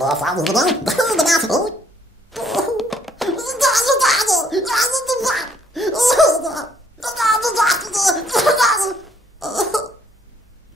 我发我刀，我大头，打死打死，打死就打，我操，打死打死，打死，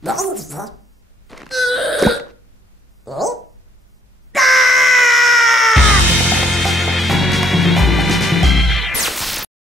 然后。